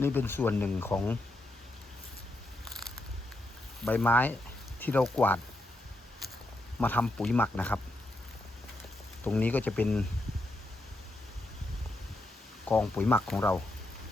นี่เป็นส่วนหนึ่งของ ใบไม้ที่เรากวาด มาทำปุ๋ยหมักนะครับ ตรงนี้ก็จะเป็น กองปุ๋ยหมักของเรา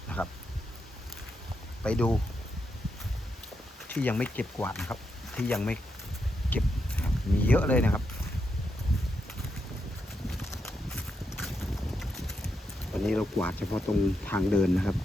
นะครับ ไปดู ที่ยังไม่เก็บกวาดนะครับ ที่ยังไม่เก็บมีเยอะเลยนะครับ วันนี้เรากวาดเฉพาะตรงทางเดินนะครับ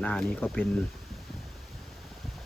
หน้านี้ก็เป็น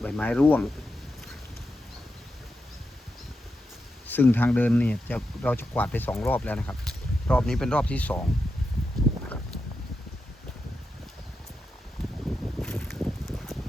ใบไม้ร่วง ซึ่งทางเดินเนี่ยจะเราจะกวาดไปสองรอบแล้วนะครับ รอบนี้เป็นรอบที่สอง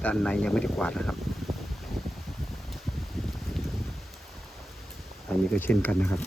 ด้านในยังไม่ได้กวาดนะครับอันนี้ก็เช่นกันนะครับ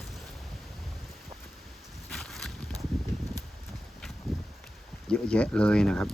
เยอะแยะเลยนะครับ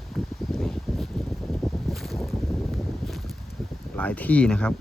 หลายที่นะครับ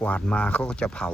กวาดมาเขาก็จะเผา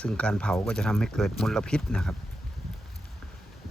ซึ่งการเผาก็จะทำให้เกิดมลพิษนะครับ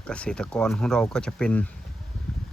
เกษตรกรของเราก็จะเป็น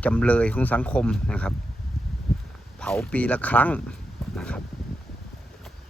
จำเลยของสังคมนะครับ เผาปีละครั้งนะครับ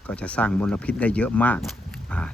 ก็จะสร้างมลพิษได้เยอะมาก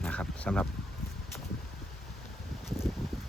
นะครับสำหรับ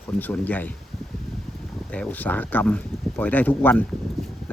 คนส่วนใหญ่ แต่อุตสาหกรรมปล่อยได้ทุกวัน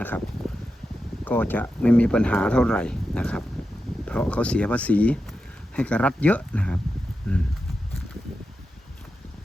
นะครับ ก็จะไม่มีปัญหาเท่าไหร่นะครับ เพราะเขาเสียภาษีให้กับรัฐเยอะนะครับ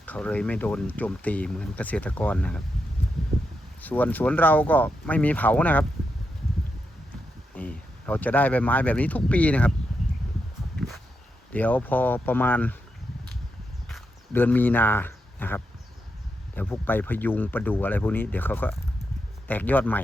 เขาเลยไม่โดนโจมตีเหมือนเกษตรกรนะครับ ส่วนสวนเราก็ไม่มีเผานะครับนี่เราจะได้ใบไม้แบบนี้ทุกปีนะครับ เดี๋ยวพอประมาณเดือนมีนานะครับ เดี๋ยวพวกใบพยุงประดูอะไรพวกนี้ เดี๋ยวเขาก็แตกยอดใหม่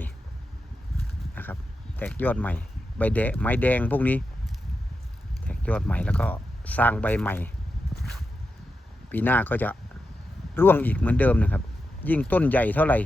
นะครับ แตกยอดใหม่ ใบแดงไม้แดงพวกนี้ แตกยอดใหม่แล้วก็สร้างใบใหม่ ปีหน้าก็จะร่วงอีกเหมือนเดิมนะครับ ยิ่งต้นใหญ่เท่าไหร่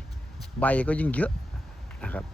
ใบก็ยิ่งเยอะนะครับ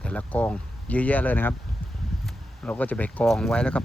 แต่ละกองเยอะแยะเลยนะครับ เราก็จะไปกองไว้แล้วก็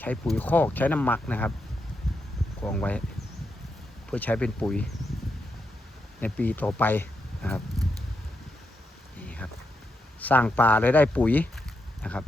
ใช้ปุ๋ยคอกใช้น้ำหมักนะครับ กองไว้ เพื่อใช้เป็นปุ๋ยในปีต่อไปนะครับนี่ครับ สร้างป่าเลยได้ปุ๋ยนะครับ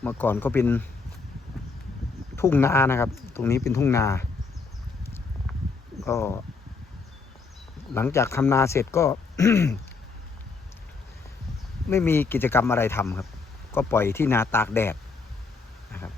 เมื่อก่อนก็เป็นทุ่งนานะครับ ตรงนี้เป็นทุ่งนา ก็ หลังจากทำนาเสร็จก็ ไม่มีกิจกรรมอะไรทำครับ ก็ปล่อยที่นาตากแดดนะครับ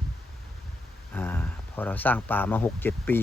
อาพอเราสร้างป่ามาหกเจ็ดปี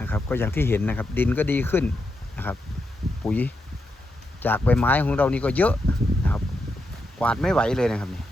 นะครับ ก็อย่างที่เห็นนะครับ ดินก็ดีขึ้นนะครับ ปุ๋ย จากใบไม้ของเรานี่ก็เยอะนะครับ กวาดไม่ไหวเลยนะครับนี่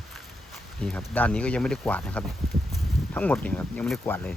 นี่ครับ ด้านนี้ก็ยังไม่ได้กวาดนะครับทั้งหมดนี่ครับยังไม่ได้กวาดเลย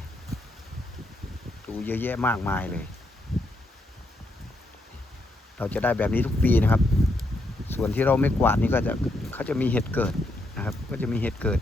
ดูเยอะแยะมากมายเลย เราจะได้แบบนี้ทุกปีนะครับ ส่วนที่เราไม่กวาดนี่ก็จะเขาจะมีเห็ดเกิดนะครับ ก็จะมีเห็ดเกิด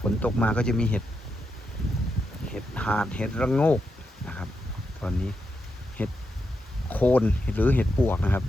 ฝนตกมาก็จะมีเห็ด เห็ดหาดเห็ดระงโงกนะครับ ตอนนี้ โคนหรือเห็ดปวกนะครับ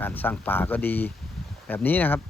การสร้างป่าก็ดีแบบนี้นะครับ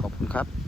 ขอบคุณครับ